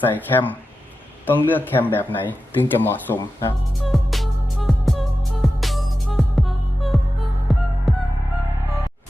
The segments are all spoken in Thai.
ใส่แคม ต้องเลือกแคมแบบไหนถึงจะเหมาะสมนะ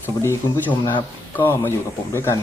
สวัสดีคุณผู้ชมนะครับ ก็มาอยู่กับผมด้วยกัน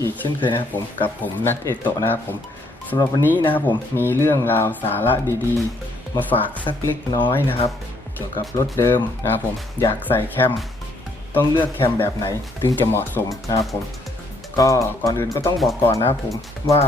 อีกเช่นเคยนะครับผมกับผมนัทเอโตะนะครับผมสำหรับวันนี้นะครับผมมีเรื่องราวสาระดีๆ มาฝากสักเล็กน้อยนะครับ เกี่ยวกับรถเดิมนะครับผมอยากใส่แคม ต้องเลือกแคมแบบไหนถึงจะเหมาะสมนะครับผม ก็ก่อนอื่นก็ต้องบอกก่อนนะครับผมว่า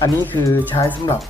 อันนี้คือใช้สำหรับ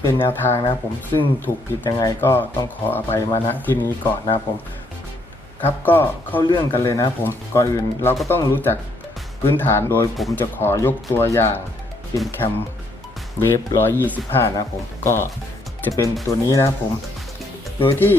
เป็นแนวทางนะผมซึ่งถูกผิดยังไงก็ต้องขออภัยมาณที่นี้ก่อนนะครับผมครับก็เข้าเรื่องกันเลยนะผมก่อนอื่นเราก็ต้องรู้จักพื้นฐานโดยผมจะขอยกตัวอย่างเป็นแคมเวฟ125 นะครับผมก็จะเป็นตัวนี้นะครับผม โดยที่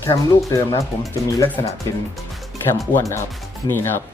แคมลูกเดิมนะครับผมจะมีลักษณะเป็นแคมอ้วนนะครับนี่นะครับ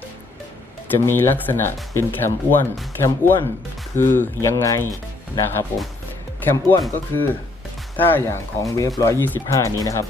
จะมีลักษณะเป็นแคมอ้วน แคมอ้วนคือยังไงนะครับผม แคมอ้วนก็คือถ้าอย่างของเวฟ125 นี้นะครับ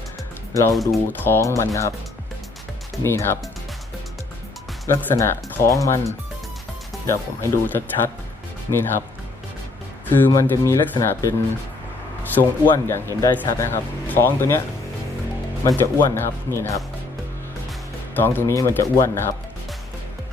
เราดูท้องมันนะครับ นี่นะครับ ลักษณะท้องมัน เดี๋ยวผมให้ดูชัดๆ นี่นะครับ คือมันจะมีลักษณะเป็นทรงอ้วนอย่างเห็นได้ชัดนะครับ ท้องตัวเนี้ยมันจะอ้วนนะครับ นี่นะครับ ท้องตรงนี้มันจะอ้วนนะครับ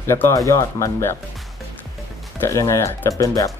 แล้วก็ยอดมันแบบ จะยังไงอะจะเป็นแบบ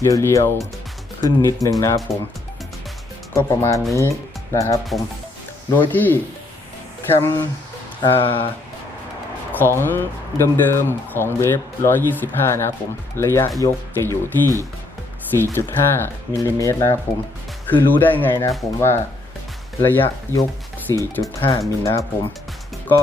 เรียวๆขึ้นนิดนึงนะครับผม ก็ประมาณนี้นะครับผม โดยที่แคมอของเดิมๆของเวฟ 125 นะครับผม ระยะยกจะอยู่ที่ 4.5 มิลลิเมตรนะครับผม คือรู้ได้ไงนะครับผมว่าระยะยก 4.5 มิลนะครับผม ก็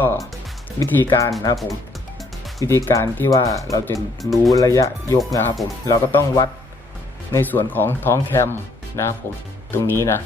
วิธีการนะครับผม วิธีการที่ว่าเราจะรู้ระยะยกนะครับผมเราก็ต้องวัดในส่วนของท้องแคมนะครับผมตรงนี้นะ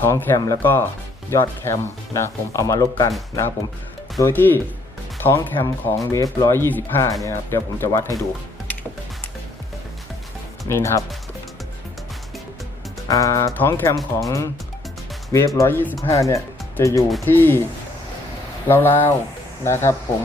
ท้องแคมแล้วก็ยอดแคมนะครับผมเอามาลบกันนะครับผมโดยที่ท้องแคมของเวฟ125 เนี่ยนะครับเดี๋ยวผมจะวัดให้ดู นี่นะครับท้องแคมของเวฟ125 เนี่ยจะอยู่ที่ราวๆนะครับผม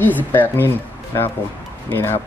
28 มิลนะครับผมนี่นะครับ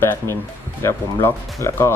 28 มิลเดี๋ยวผมล็อกแล้วก็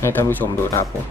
ให้ท่านผู้ชมดูนะครับผม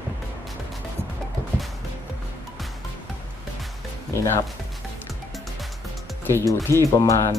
นี่นะครับ จะอยู่ที่ประมาณ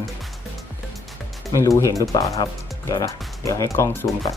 ไม่รู้เห็นหรือเปล่าครับ เดี๋ยวนะเดี๋ยวให้กล้องซูมก่อน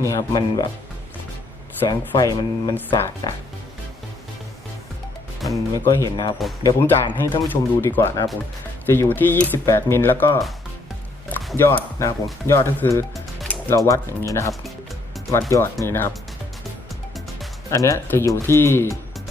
นี่ครับมันแบบแสงไฟมันมันสาดนะ มันไม่ก็เห็นนะครับผมเดี๋ยวผมจะอ่านให้ท่านผู้ชมดูดีกว่านะครับผมจะอยู่ที่ 28 มิลแล้วก็ยอดนะครับผมยอดก็คือเราวัดอย่างนี้นะครับ วัดยอดนี่นะครับ อันเนี้ยจะอยู่ที่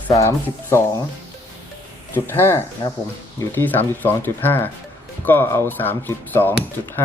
32.5 นะครับผมอยู่ที่ 32.5 ก็เอา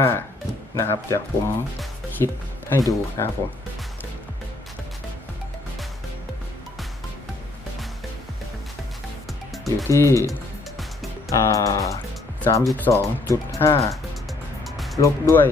32.5 นะครับเดี๋ยวผมคิดให้ดูนะครับผม อยู่ที่32.5 ลบด้วย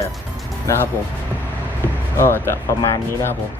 28 นะครับผม ก็จะประมาณนี้นะครับผม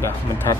เดี๋ยวมันทัด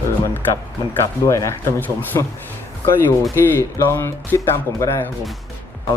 เออ มันกลับ มันกลับด้วยนะท่านผู้ชม ก็อยู่ที่ลองคิดตามผมก็ได้ครับผม เอา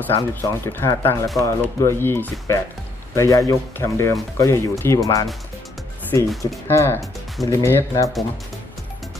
32.5 ตั้งแล้วก็ลบด้วย 28 ระยะยกแคมเดิมก็จะอยู่ที่ประมาณ 4.5มิลลิเมตรนะครับผม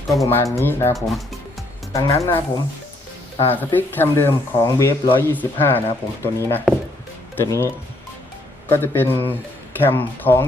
ก็ประมาณนี้นะครับผม ดังนั้นนะผมอ่าสเปคแคมเดิมของเวฟ125 นะผมตัวนี้นะ ตัวนี้ก็จะเป็นแคมท้อง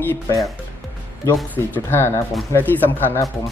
28 ยก 4.5 นะผมและที่สำคัญนะผม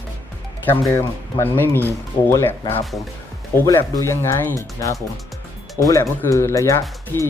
แคมเดิมมันไม่มีโอเวอร์แลปนะครับผมโอเวอร์แลปดูยังไงนะครับผมโอเวอร์แลปก็คือระยะที่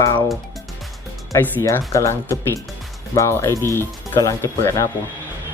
วาล์วไอเสียกำลังจะปิดวาล์วไอดีกำลังจะเปิดนะครับผม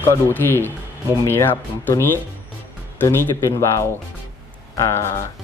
ก็ดูที่มุมนี้นะครับผมตัวนี้ตัวนี้จะเป็นวาล์ว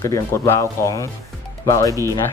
กระเดื่องกดวาล์วของวาล์วไอดีนะ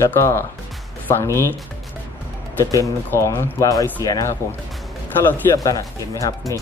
แล้วก็ฝั่งนี้จะเป็นของวาล์วไอเสียนะครับผม ถ้าเราเทียบกันอะเห็นไหมครับนี่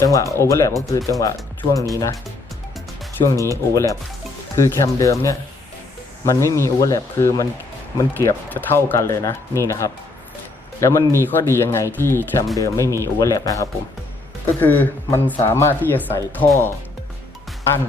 จังหวะโอเวอร์แลปก็คือจังหวะช่วงนี้นะ ช่วงนี้โอเวอร์แลปคือแคมเดิมเนี่ยมันไม่มีโอเวอร์แลปคือมันมันเกือบจะเท่ากันเลยนะนี่นะครับ แล้วมันมีข้อดียังไงที่แคมเดิมไม่มีโอเวอร์แลปนะครับผมก็คือมันสามารถที่จะใส่ท่ออั้น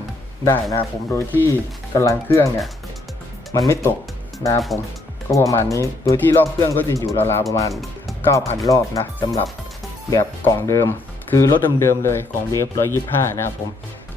ได้นะครับผมโดยที่กำลังเครื่องเนี่ยมันไม่ตกนะครับผมก็ประมาณนี้โดยที่รอบเครื่องก็จะอยู่ราวๆประมาณ 9,000 รอบนะสำหรับแบบกล่องเดิม คือรถเดิมๆเลยของเวฟ125 นะครับผม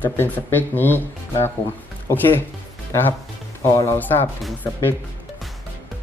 จะเป็นสเปคนี้นะครับผมโอเคนะครับ พอเราทราบถึงสเปค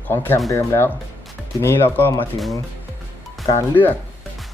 ของแคมเดิมแล้ว ทีนี้เราก็มาถึงการเลือก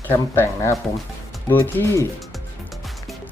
แคมแต่งนะครับผมโดยที่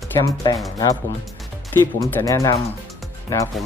แคมแต่งนะครับผม ที่ผมจะแนะนำนะครับผม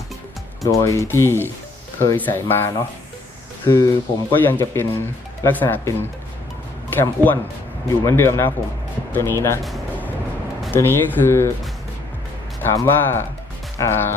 โดยที่เคยใส่มาเนาะคือผมก็ยังจะเป็นลักษณะเป็นแคมอ้วนอยู่เหมือนเดิมนะผมตัวนี้นะ ตัวนี้ก็คือถามว่าอ่า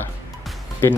เป็น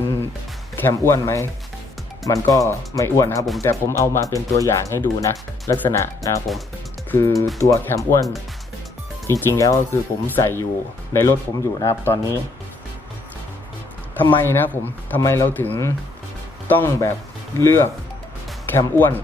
แคมอ้วนไหมมันก็ไม่อ้วนนะครับผมแต่ผมเอามาเป็นตัวอย่างให้ดูนะลักษณะนะครับผมคือตัวแคมอ้วนจริงๆแล้วก็คือผมใส่อยู่ในรถผมอยู่นะครับตอนนี้ ทำไมนะผมทำไมเราถึงต้องแบบเลือกแคมอ้วน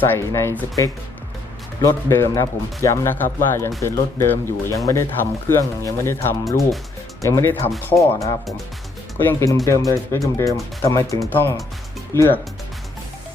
ใส่ในสเปครถเดิมนะผมย้ำนะครับว่ายังเป็นรถเดิมอยู่ยังไม่ได้ทำเครื่องยังไม่ได้ทำลูก ยังไม่ได้ทำท่อนะครับผมก็ยังเป็นเดิมเลยสเปคเดิมทำไมถึงต้องเลือก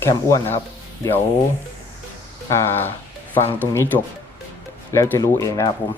แคมอ้วนนะครับ เดี๋ยวฟังตรงนี้จบ แล้วจะรู้เองนะครับผม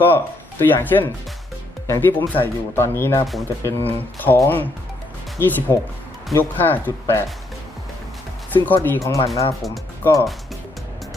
ก็ตัวอย่างเช่น อย่างที่ผมใส่อยู่ตอนนี้นะ ผมจะเป็นท้อง 26 ยก 5.8 ซึ่งข้อดีของมันนะผมก็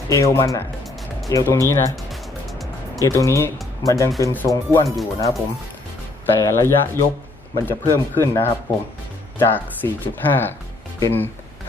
เอวมันอะเอวตรงนี้นะ เอวตรงนี้มันยังเป็นทรงอ้วนอยู่นะผม แต่ระยะยกมันจะเพิ่มขึ้นนะครับผมจาก 4.5 เป็น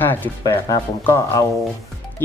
5.8 นะผมก็เอา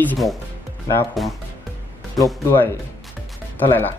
26 นะครับผมลบด้วยเท่าไหร่ล่ะ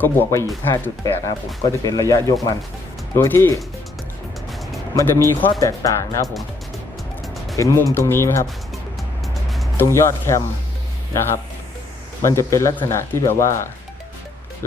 ก็บวกไปอีก 5.8 นะครับผมก็จะเป็นระยะยกมัน โดยที่มันจะมีข้อแตกต่างนะครับผม เห็นมุมตรงนี้ไหมครับ ตรงยอดแคมนะครับ มันจะเป็นลักษณะที่แบบว่า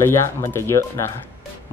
ระยะมันจะเยอะนะ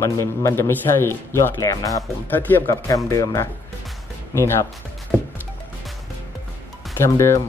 มันมันจะไม่ใช่ยอดแหลมนะครับผมถ้าเทียบกับแคมเดิมนะ นี่นะครับ แคมเดิม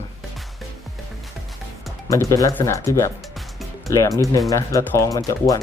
มันจะเป็นลักษณะที่แบบแหลมนิดนึงนะ แล้วท้องมันจะอ้วน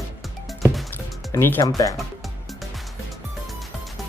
อันนี้แคมแต่ง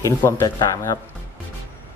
เห็นความแตกต่างไหมครับ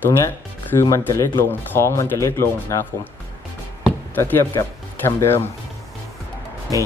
ตรงเนี้ยคือมันจะเล็กลงท้องมันจะเล็กลงนะครับผมถ้าเทียบกับแคมเดิมนี่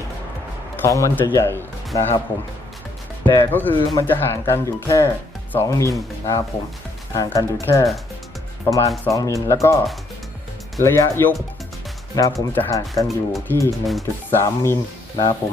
ท้องมันจะใหญ่นะครับผม แต่ก็คือมันจะห่างกันอยู่แค่ 2มิลนะครับผมห่างกันอยู่แค่ประมาณ 2มิลแล้วก็ระยะยกนะครับผมจะห่างกันอยู่ที่ 1.3มิลนะครับผม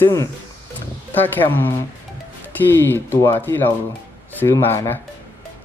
ซึ่งถ้าแคม ที่ตัวที่เราซื้อมานะ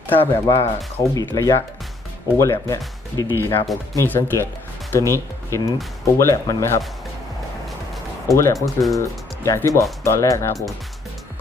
ถ้าแบบว่าเขาบิดระยะโอเวอร์แลปเนี่ยดีๆนะผมนี่สังเกตตัวนี้เห็นโอเวอร์แลปมันไหมครับโอเวอร์แลปก็คืออย่างที่บอกตอนแรกนะครับผม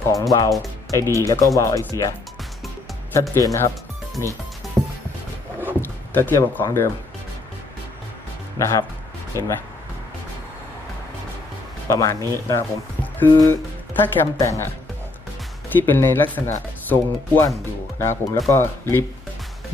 ของวาลไอดีแล้วก็วาลไอเสีย ชัดเจนนะครับนี่ถ้าเทียบกับของเดิมนะครับเห็นไหมประมาณนี้นะครับผมคือถ้าแคมแต่งอะ ที่เป็นในลักษณะทรงอ้วนอยู่นะครับผมแล้วก็ลิฟต์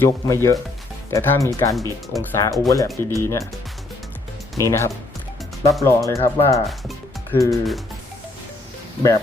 ยกไม่เยอะ แต่ถ้ามีการบิดองศาโอเวอร์แลปดีๆเนี่ยนี่นะครับ รับรองเลยครับว่าคือแบบ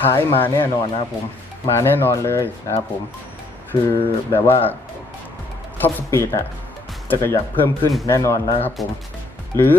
ท้ายมาแน่นอนนะครับผมมาแน่นอนเลยนะครับผมคือแบบว่าท็อปสปีดอะจะกระยับเพิ่มขึ้นแน่นอนนะครับผม หรือ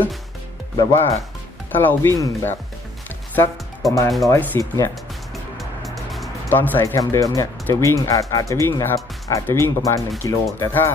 แบบว่าถ้าเราวิ่งแบบสักประมาณ 110เนี่ย ตอนใส่แคมเดิมเนี่ยจะวิ่งอาจอาจจะวิ่งนะครับ อาจจะวิ่งประมาณ 1 กิโล แต่ถ้า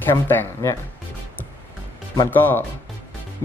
แคมแต่งเนี่ยมันก็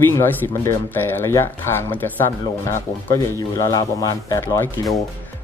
วิ่ง 110เหมันเดิมแต่ระยะทางมันจะสั้นลงนะครับผมก็จะอยู่ราวๆประมาณ 800 กิโล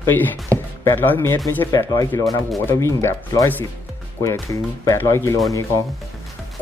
เอ้ย800 เมตร ไม่ใช่ 800 กิโลนะโหถ้าวิ่งแบบ 110กว่าจะถึง 800 กิโลนี้ของ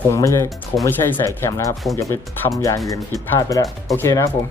คงไม่ใช่คงไม่ใช่ใส่แคมนะครับ คงจะไปทำอย่างอื่นผิดพลาดไปแล้วโอเคนะครับผม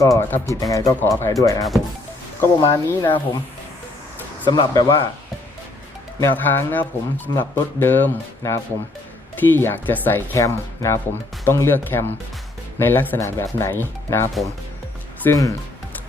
ก็ถ้าผิดยังไงก็ขออภัยด้วยนะครับผม ก็ประมาณนี้นะครับผม สำหรับแบบว่าแนวทางนะครับผมสำหรับรถเดิมนะครับผมที่อยากจะใส่แคมนะครับผมต้องเลือกแคมในลักษณะแบบไหนนะครับผมซึ่ง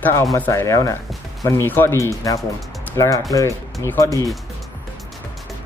ถ้าเอามาใส่แล้วนะ่ะมันมีข้อดีนะครับผมหลักๆเลยมีข้อดี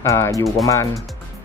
อ่าอยู่ประมาณ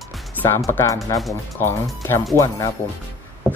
3 ประการนะครับผมของแคมอ้วนนะครับผม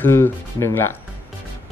คือ1ละ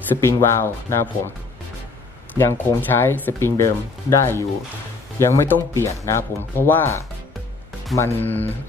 สปริงวาลนะครับผมยังคงใช้สปริงเดิมได้อยู่ ยังไม่ต้องเปลี่ยนนะผมเพราะว่ามัน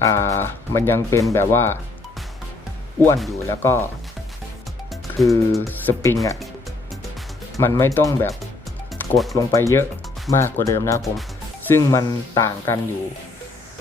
อ่ามันยังเป็นแบบว่าอ้วนอยู่แล้วก็คือสปริงอะ่ะมันไม่ต้องแบบกดลงไปเยอะมากกว่าเดิมนะผม ซึ่งมันต่างกันอยู่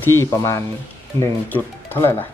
ที่ประมาณ 1 จุดเท่าไหร่ล่ะ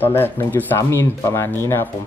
ตอนแรก 1.3 มิลประมาณนี้นะครับผม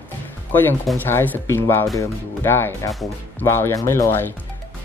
ก็ยังคงใช้สปริงวาล์วเดิมอยู่ได้นะครับผม วาล์วยังไม่ลอย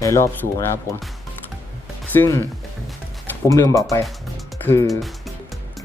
ในรอบสูงนะครับผม ซึ่งผมลืมบอกไปคือ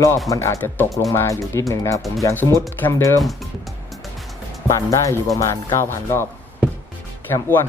รอบมันอาจจะตกลงมาอยู่นิดนึงนะครับผมอย่างสมมติแคมเดิม ปั่นได้อยู่ประมาณ 9,000 รอบ แคมอ้วน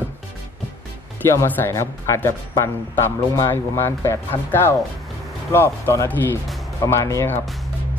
ที่เอามาใส่นะครับ อาจจะปั่นต่ำลงมาอยู่ประมาณ 8,900 รอบต่อนาทีประมาณนี้นะครับ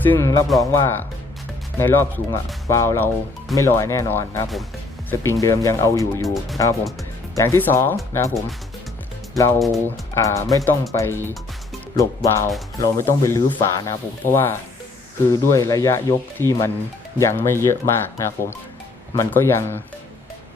ซึ่งรับรองว่าในรอบสูงอะวาวเราไม่ลอยแน่นอนนะครับผมสปริงเดิมยังเอาอยู่อยู่นะครับผมอย่างที่สองนะครับผม เราอ่าไม่ต้องไปหลบวาล์วเราไม่ต้องไปรื้อฝานะครับผมเพราะว่าคือด้วยระยะยกที่มันยังไม่เยอะมากนะครับผม มันก็ยัง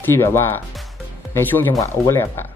ที่แบบว่าในช่วงจังหวะโอเวอร์แลปอะ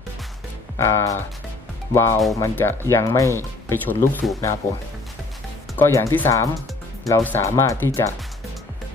อ่าวาล์วมันจะยังไม่ไปชนลูกสูบนะครับผม ก็อย่างที่ 3 เราสามารถที่จะ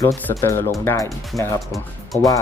ลดสเตอร์ลงได้นะครับผม เพราะว่า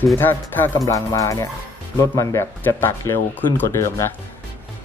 คือถ้าถ้ากำลังมาเนี่ย รถมันแบบจะตัดเร็วขึ้นกว่าเดิมนะ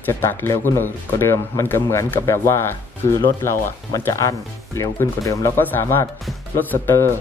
จะตัดเร็วขึ้นกว่าเดิม มันก็เหมือนกับแบบว่าคือรถเราอะมันจะอั้นเร็วขึ้นกว่าเดิม เราก็สามารถลดสเตอร์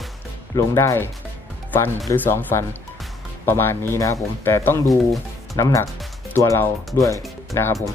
ลงได้ฟันหรือ 2 ฟันประมาณนี้นะครับผมแต่ต้องดูน้ำหนักตัวเราด้วยนะครับผม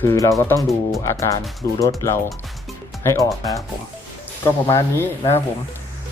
คือเราก็ต้องดูอาการดูรถเราให้ออกนะครับผมก็ประมาณนี้นะครับผม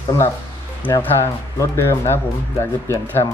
สำหรับแนวทางรถเดิมนะครับผมอยากจะเปลี่ยนแคม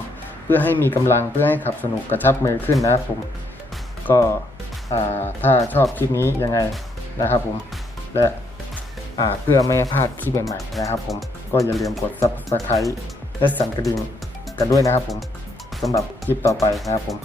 พื่อให้มีกำลังเพื่อให้ขับสนุกกระชับมือขึ้นนะครับผมก็ถ้าชอบคลิปนี้ยังไงนะครับผมและเพื่อไม่ให้พลาดคลิปใหม่ๆนะครับผมก็อย่าลืมกด subscribe และสั่นกระดิ่งกันด้วยนะครับผมสำหรับคลิปต่อไปนะครับผม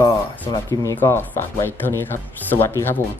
ก็สำหรับคลิปนี้ก็ฝากไว้เท่านี้ครับ สวัสดีครับผม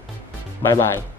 บ๊ายบาย